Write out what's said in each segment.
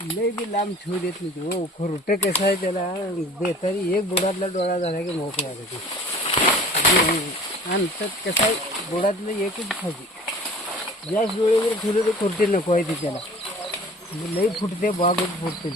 लय बी लांब ठेवू देत नाही हो. खोरट कसं आहे त्याला. बेतारी एक बुडातला डोळा झाला की मोकळा आहे ते. आणि तर कसं आहे बुडातलं एकच खाजी जास्त डोळेवर ठेवलं ठेवले तर खुरटे नको आहे ते त्याला. म्हणजे लई फुटते बागच फुटते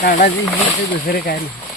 काढाची फुटते दुसरं काय नाही.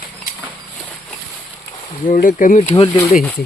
जेवढे कमी ठेवल तेवढे हेचे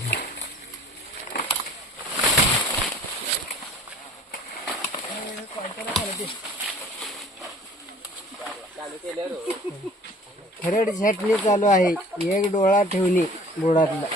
खरड छाटणी चालू आहे. एक डोळा ठेवणे बोडातला.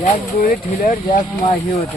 यात डोळे ठेवल्यावर जास्त माही होत.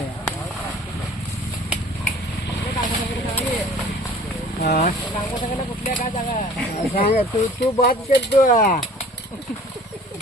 सांगा तू तू बात करतो.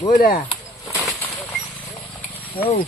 बोला. हो.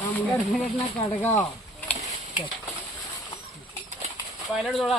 कामगार संघटना काडगाव. पायलट जोडा.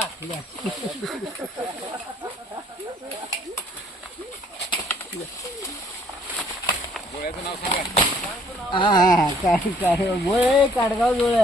काय काय काडगाव जोळ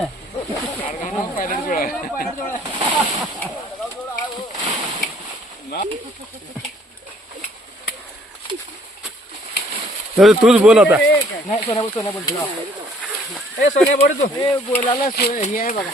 तर तूच बोल आता. नाही सोन्या बोल सोन्या बोल. ए सोन्या बोल तू. हे बोलायला सोय हे आहे बघा.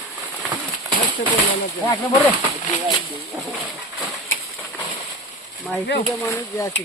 माहितीचा माणूस जास्त.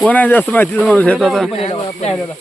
कोण आहे जास्त माहितीचा माणूस आहे तो आता?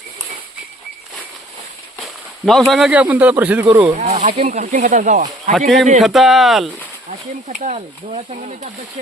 नाव सांगा की आपण त्याला प्रसिद्ध करू. हाकीम हाकीम खताल जावा. हाकीम खताल. हाकीम खताल. डोळा संघटनेचे अध्यक्ष.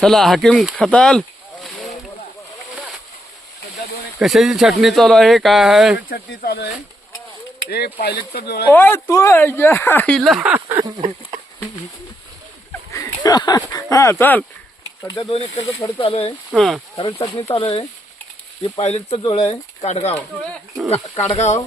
चला हाकीम खताल. कशाची छटणी चालू आहे? काय आहे? चालू आहे? हे पायलटचा जोड ओय तू आईला हा चाल. सध्या दोन एकरचं फड चालू आहे. हा. खरड चटणी चालू आहे. हे पायलटचं जोड आहे काडगाव. काडगाव.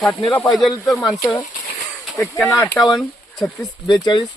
छाटणीला पाहिजे तर माणसं एक्क्याण्णव अठ्ठावन्न छत्तीस बेचाळीस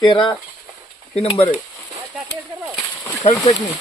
तेरा ही नंबर आहे. खरड चटणी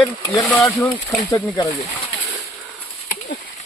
एक एक डोळा ठेवून खरड चटणी करायची.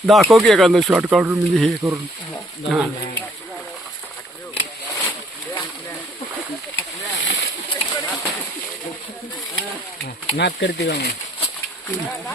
दाखव की एखादं शॉर्ट काढून म्हणजे हे करून. नाद करते का मग?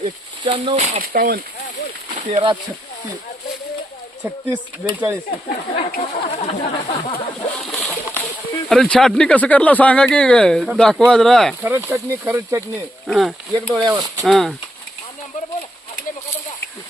एक्क्याण्णव अठ्ठावन्न. तेरा छत्तीस. छत्तीस बेचाळीस. अरे छाटणी कसं करला सांगा की दाखवा जरा. खरड चटणी खरड चटणी हा. एक डोळ्यावर. हा.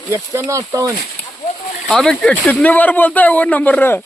एक्क्याण्णव अठ्ठावन्न. अबे कि- कितनी बार बोलता है वो नंबर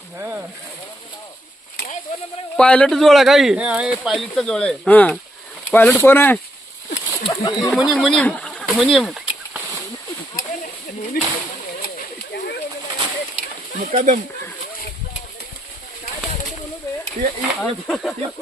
पायलट जोड़ा का ही? हे आहे पायलीचा जोळ आहे. हाँ. पायलट कौन है ही मुनीम मुनीम मुनीम मुकादम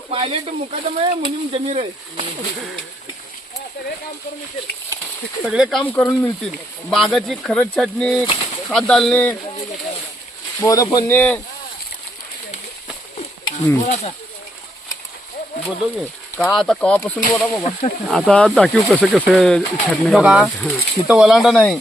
पायलट मुकादम आहे मुनीम जमीर आहे सगळे काम करून मिळतील. बागाची खरच छाटणी खात घालणे बोध की का आता कवापासून बोला बाबा? आता दाखवू कसं कसं छाटणी बघा करायचं. इथं वलांडा नाही.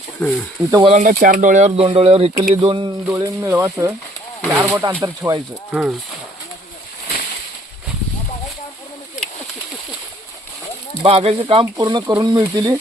इथं वलांडा चार डोळ्यावर दोन डोळ्यावर इकडली दोन डोळे मिळवायचं चार बोट अंतर ठेवायचं. हाँ. बागाचे काम पूर्ण करून मिळतील.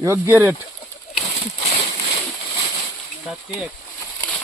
योग्य रेट.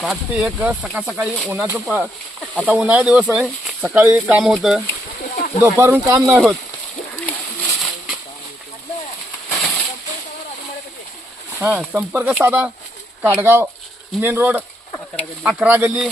सात ते एक सकाळ सकाळी उन्हाचं पा आता उन्हाळा दिवस आहे. सकाळी काम होतं. दुपारून काम नाही होत. हा संपर्क साधा. काडगाव मेन रोड अकरा गल्ली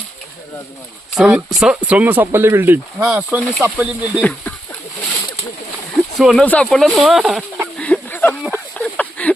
सोम सो- सोम सापडले बिल्डिंग हा सोनी सापली बिल्डिंग सोनं सापडलं ना?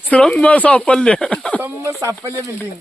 श्रम सापडले. सापडले बिल्डिंग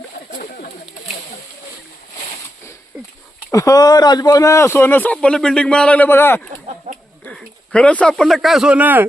हो हो, राजभाऊ ना सोनं सापडलं बिल्डिंग म्हणायला लागले बघा. खरंच सापडलं काय सोनं?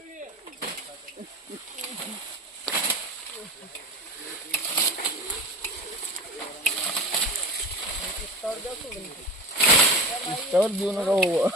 त्यावर देऊ नका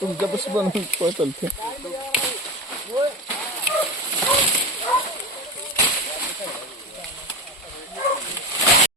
तुमच्यापासून पण चालते